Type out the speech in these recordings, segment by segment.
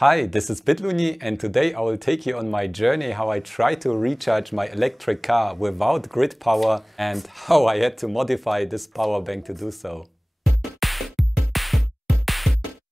Hi, this is Bitluni and today I will take you on my journey how I try to recharge my electric car without grid power and how I had to modify this power bank to do so.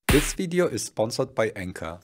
This video is sponsored by Anker.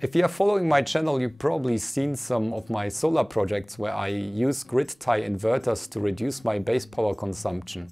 If you are following my channel, you've probably seen some of my solar projects where I use grid tie inverters to reduce my base power consumption.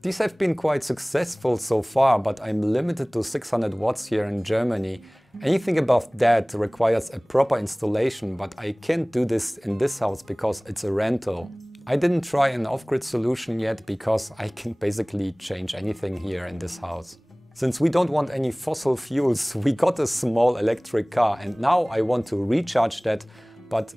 These have been quite successful so far, but I'm limited to 600 watts here in Germany. Anything above that requires a proper installation, but I can't do this in this house because it's a rental. I didn't try an off-grid solution yet because I can basically change anything here in this house. Since we don't want any fossil fuels, we got a small electric car and now I want to recharge that, but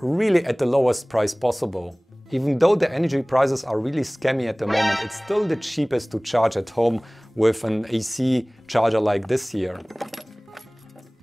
really at the lowest price possible. Even though the energy prices are really scammy at the moment, it's still the cheapest to charge at home with an AC charger like this here.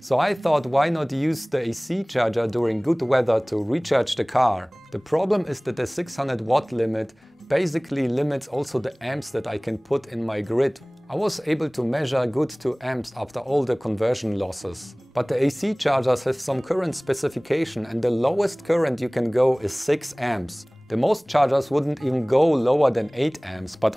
So I thought why not use the AC charger during good weather to recharge the car. The problem is that the 600 watt limit basically limits also the amps that I can put in my grid. I was able to measure good to amps after all the conversion losses. But the AC chargers have some current specification and the lowest current you can go is 6 amps. The most chargers wouldn't even go lower than 8 amps, but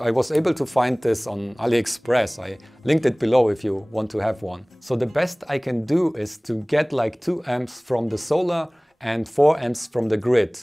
I was able to find this on AliExpress. I linked it below if you want to have one. So the best I can do is to get like 2 amps from the solar and 4 amps from the grid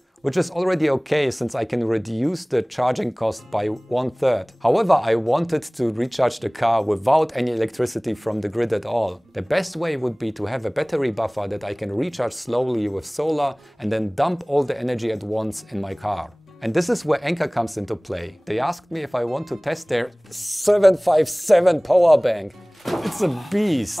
which is already okay since I can reduce the charging cost by one third. However, I wanted to recharge the car without any electricity from the grid at all. The best way would be to have a battery buffer that I can recharge slowly with solar and then dump all the energy at once in my car. And this is where Anker comes into play. They asked me if I want to test their 757 power bank. It's a beast.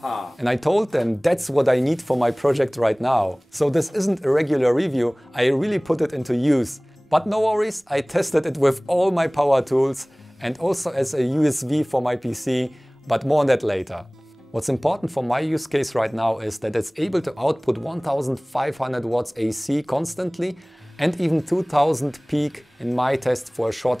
and I told them that's what I need for my project right now. So this isn't a regular review, I really put it into use. But no worries, I tested it with all my power tools and also as a UPS for my PC, but more on that later. What's important for my use case right now is that it's able to output 1500 watts AC constantly and even 2000 peak in my test for a short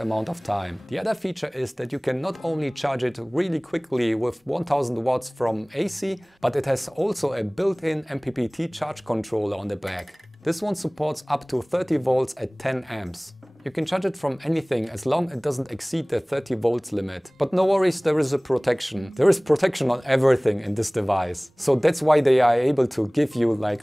amount of time. The other feature is that you can not only charge it really quickly with 1000 watts from AC, but it has also a built-in MPPT charge controller on the back. This one supports up to 30 volts at 10 amps. You can charge it from anything as long it doesn't exceed the 30 volts limit. But no worries, there is a protection. There is protection on everything in this device. So that's why they are able to give you like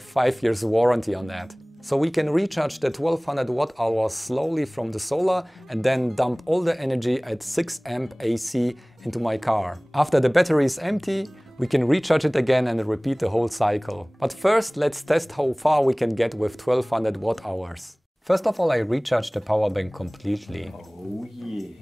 5 years warranty on that. So we can recharge the 1200 watt hours slowly from the solar and then dump all the energy at 6 amp AC into my car. After the battery is empty, we can recharge it again and repeat the whole cycle. But first let's test how far we can get with 1200 watt hours. First of all I recharged the power bank completely. Oh yeah.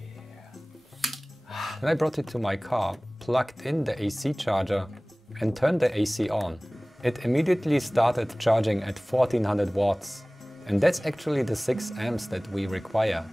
Then I brought it to my car, plugged in the AC charger and turned the AC on. It immediately started charging at 1400 watts. And that's actually the 6 amps that we require.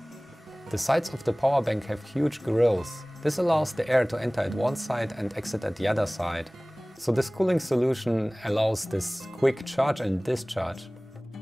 The sides of the power bank have huge grills. This allows the air to enter at one side and exit at the other side. So this cooling solution allows this quick charge and discharge.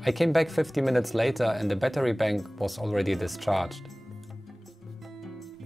I came back 50 minutes later and the battery bank was already discharged.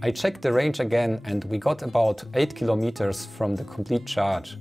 I checked the range again and we got about 8 kilometers from the complete charge.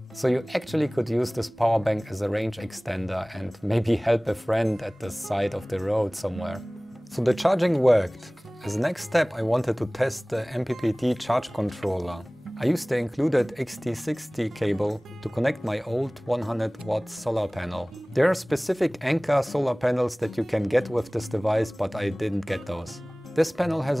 So you actually could use this power bank as a range extender and maybe help a friend at the side of the road somewhere. So the charging worked. As next step I wanted to test the MPPT charge controller. I used the included XT60 cable to connect my old 100 watt solar panel. There are specific Anker solar panels that you can get with this device but I didn't get those. This panel has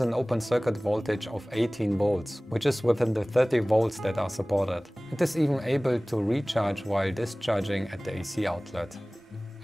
an open circuit voltage of 18 volts, which is within the 30 volts that are supported. It is even able to recharge while discharging at the AC outlet.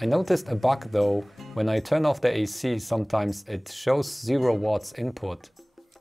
I noticed a bug though, when I turn off the AC sometimes it shows 0 watts input.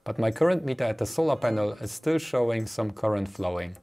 But my current meter at the solar panel is still showing some current flowing.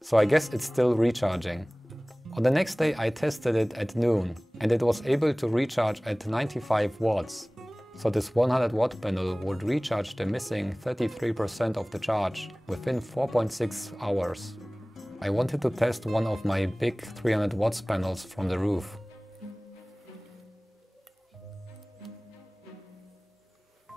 So I guess it's still recharging. On the next day I tested it at noon and it was able to recharge at 95 watts, so this 100 watt panel would recharge the missing 33% of the charge within 4.6 hours. I wanted to test one of my big 300 watts panels from the roof.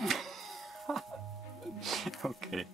okay.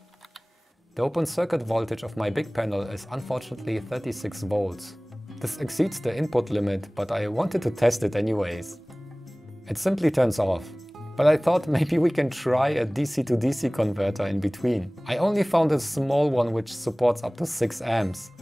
The open circuit voltage of my big panel is unfortunately 36 volts. This exceeds the input limit, but I wanted to test it anyways. It simply turns off. But I thought maybe we can try a DC to DC converter in between. I only found a small one which supports up to 6 amps.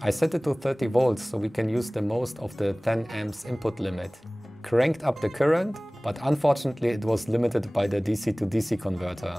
I set it to 30 volts so we can use the most of the 10 amps input limit. Cranked up the current, but unfortunately it was limited by the DC to DC converter.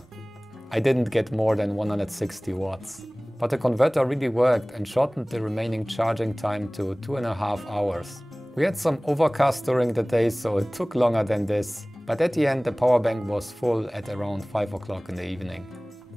I didn't get more than 160 watts. But the converter really worked and shortened the remaining charging time to two and a half hours. We had some overcast during the day so it took longer than this, but at the end the power bank was full at around 5 o'clock in the evening.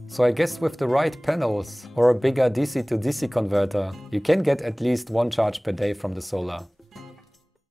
So I guess with the right panels or a bigger DC to DC converter, you can get at least one charge per day from the solar.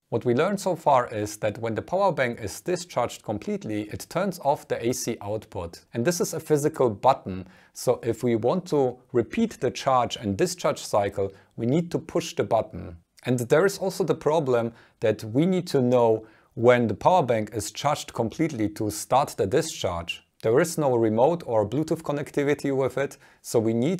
What we learned so far is that when the power bank is discharged completely, it turns off the AC output. And this is a physical button. So if we want to repeat the charge and discharge cycle, we need to push the button. And there is also the problem that we need to know when the power bank is charged completely to start the discharge. There is no remote or Bluetooth connectivity with it, so we need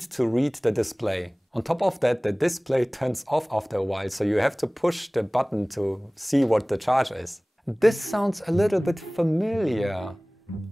to read the display. On top of that, the display turns off after a while, so you have to push the button to see what the charge is. This sounds a little bit familiar.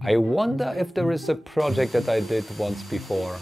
I wonder if there is a project that I did once before.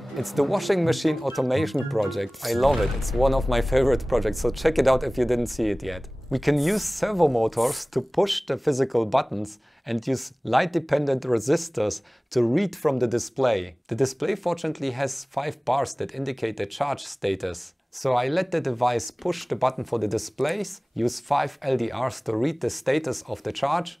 It's the washing machine automation project. I love it. It's one of my favorite projects, so check it out if you didn't see it yet. We can use servo motors to push the physical buttons and use light-dependent resistors to read from the display. The display fortunately has five bars that indicate the charge status. So I let the device push the button for the displays, use 5 LDRs to read the status of the charge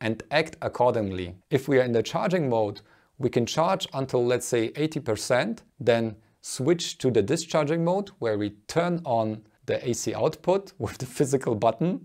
and act accordingly. If we are in the charging mode, we can charge until let's say 80%, then switch to the discharging mode where we turn on the AC output with the physical button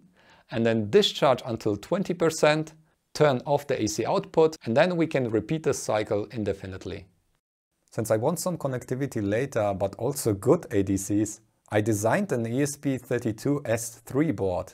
and then discharge until 20%, turn off the AC output and then we can repeat the cycle indefinitely. Since I want some connectivity later but also good ADCs, I designed an ESP32S3 board.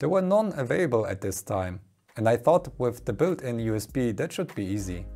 There were none available at this time and I thought with the built-in USB that should be easy.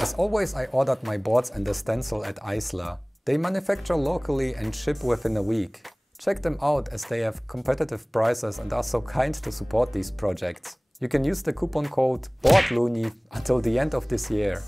As always I ordered my boards and the stencil at Aisler. They manufacture locally and ship within a week. Check them out as they have competitive prices and are so kind to support these projects. You can use the coupon code BOARDLUNI until the end of this year.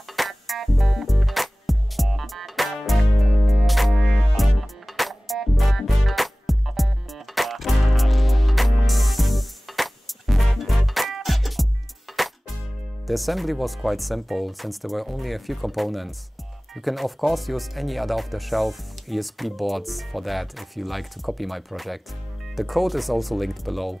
The assembly was quite simple, since there were only a few components. You can of course use any other off-the-shelf ESP boards for that if you like to copy my project. The code is also linked below.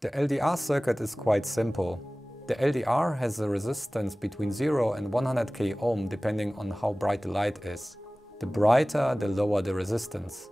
The LDR circuit is quite simple. The LDR has a resistance between 0 and 100k ohm depending on how bright the light is. The brighter, the lower the resistance.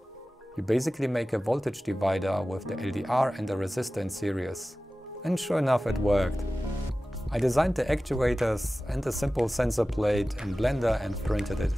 You basically make a voltage divider with the LDR and the resistor in series. And sure enough it worked. I designed the actuators and a simple sensor plate in Blender and printed it.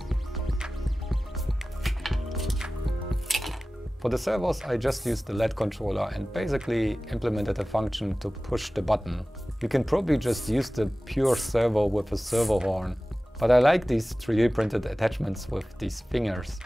For the servos I just used the LED controller and basically implemented a function to push the button. You can probably just use the pure servo with a servo horn, but I like these 3D printed attachments with these fingers.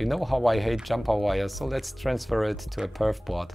You know how I hate jumper wires, so let's transfer it to a perf board.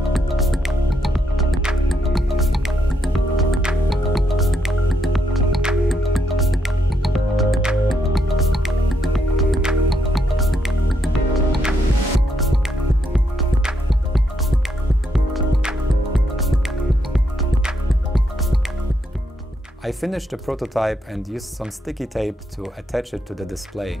Finished the prototype and used some sticky tape to attach it to the display.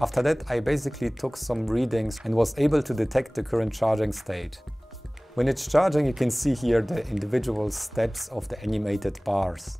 After that I basically took some readings and was able to detect the current charging state. When it's charging you can see here the individual steps of the animated bars.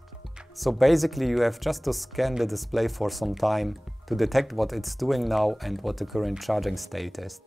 So basically you have just to scan the display for some time to detect what it's doing now and what the current charging state is.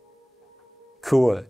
Cool.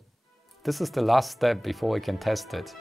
This is the last step before we can test it.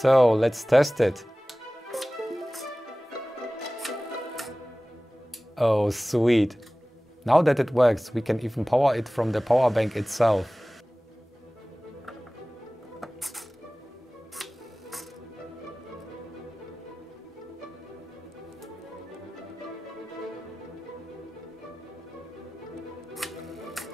So let's test it. Oh, sweet. Now that it works, we can even power it from the power bank itself.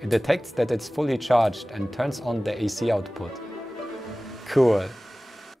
It detects that it's fully charged and turns on the AC output. Cool.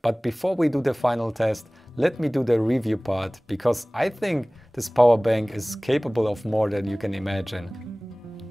But before we do the final test, let me do the review part, because I think this power bank is capable of more than you can imagine.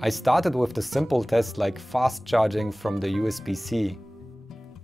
I started with the simple test like fast charging from the USB-C.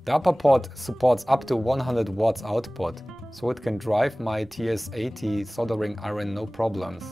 The upper port supports up to 100 watts output, so it can drive my TS80 soldering iron no problems.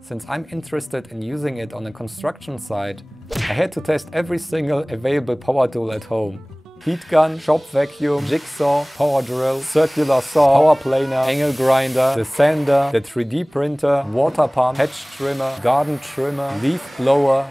Since I'm interested in using it on a construction site, I had to test every single available power tool at home. Heat gun, shop vacuum, jigsaw, power drill, circular saw, power planer, angle grinder, the sander, the 3D printer, water pump, hedge trimmer, garden trimmer, leaf blower,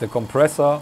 the compressor.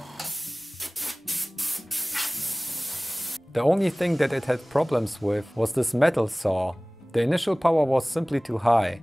The only thing that it had problems with was this metal saw. The initial power was simply too high,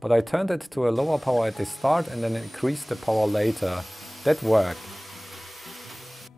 but I turned it to a lower power at the start and then increased the power later. That worked.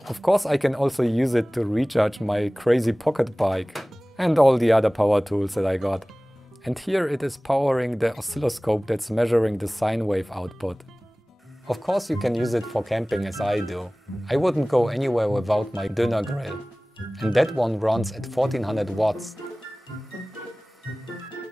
Of course I can also use it to recharge my crazy pocket bike and all the other power tools that I got. And here it is powering the oscilloscope that's measuring the sine wave output. Of course you can use it for camping as I do. I wouldn't go anywhere without my dinner grill. And that one runs at 1400 watts.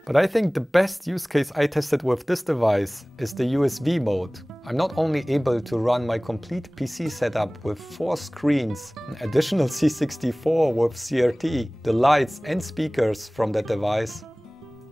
But I think the best use case I tested with this device is the USB mode. I'm not only able to run my complete PC setup with four screens, an additional C64 with CRT, the lights and speakers from that device,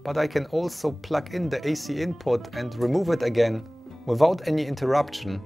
but I can also plug in the AC input and remove it again without any interruption.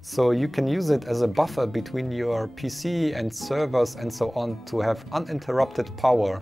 So you can use it as a buffer between your PC and servers and so on to have uninterrupted power.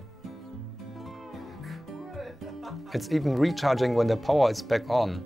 It's even recharging when the power is back on.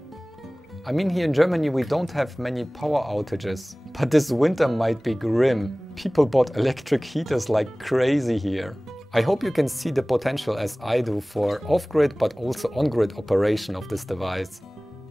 I mean here in Germany we don't have many power outages, but this winter might be grim. People bought electric heaters like crazy here. I hope you can see the potential as I do for off-grid but also on-grid operation of this device.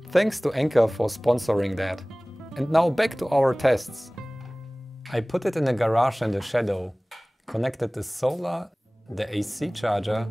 Thanks to Anker for sponsoring that. And now back to our tests. I put it in a garage in the shadow, connected the solar, the AC charger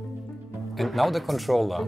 and now the controller.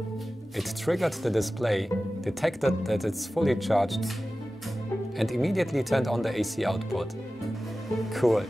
It triggered the display, detected that it's fully charged and immediately turned on the AC output. Cool.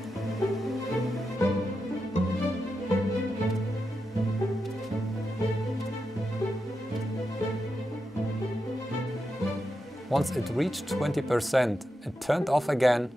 Once it reached 20%, it turned off again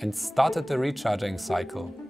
and started the recharging cycle.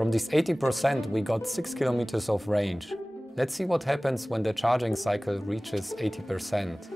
From this 80% we got 6 kilometers of range. Let's see what happens when the charging cycle reaches 80%.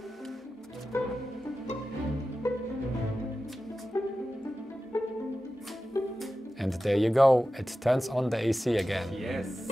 And there you go, it turns on the AC again. Yes.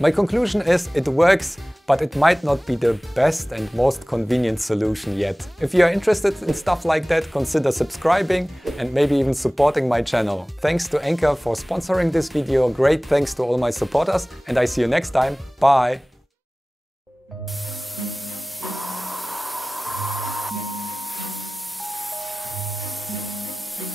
My conclusion is it works, but it might not be the best and most convenient solution yet. If you are interested in stuff like that, consider subscribing and maybe even supporting my channel. Thanks to Anker for sponsoring this video, great thanks to all my supporters and I see you next time. Bye!